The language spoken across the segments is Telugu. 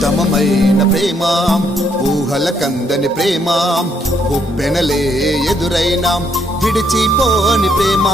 ఉత్తమమైన ప్రేమ ఊహల కందని ప్రేమ ఉప్పెనలే ఎదురైనా విడిచిపోని ప్రేమ.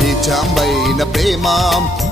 నిజాంబైన ప్రేమ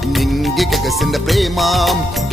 నింగి కగసిన ప్రేమ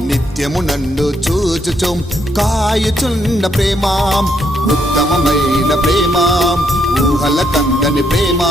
నిత్యము నన్ను చూచుచు కాయుచున్న ప్రేమ. ఉత్తమమైన ప్రేమ ఊహల కందని ప్రేమ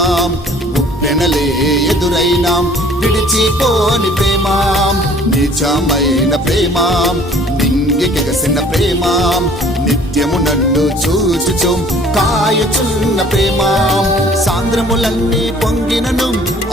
ఉప్పెనలే ఎదురైనా విడిచిపోని ప్రేమాం నిజమైన ప్రేమాం నింగికెగసిన ప్రేమాం నిత్యము నన్ను చూచుచు కాయుచున్న ప్రేమాం సాంద్రములన్నీ పొంగినను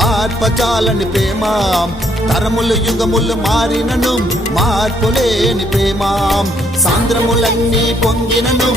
ఆత్మజాలని ప్రేమాం తరములు యుగములు మారినను మార్పులేని ప్రేమాం సాంద్రములన్నీ పొంగినను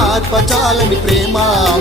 ఆత్మజాలని ప్రేమాం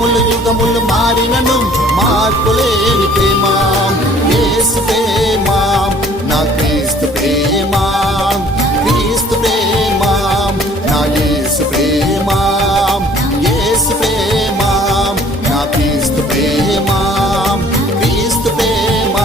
యుగములు యుగములు మారినను మార్పులేని ప్రేమ. యేసు ప్రేమ నా క్రీస్తు ప్రేమ. క్రీస్తు ప్రేమ నా యేసు ప్రేమ. యేసు ప్రేమ నా క్రీస్తు ప్రేమ. క్రీస్తు ప్రేమ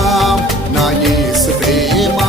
నా యేసు ప్రేమ.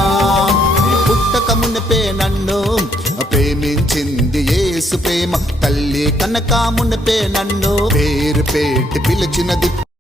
నీ పుట్టక మునిపే నన్ను ప్రేమించింది యేసు ప్రేమ. తల్లి కనక మునిపే నన్ను పేరు పేటి పిలిచినది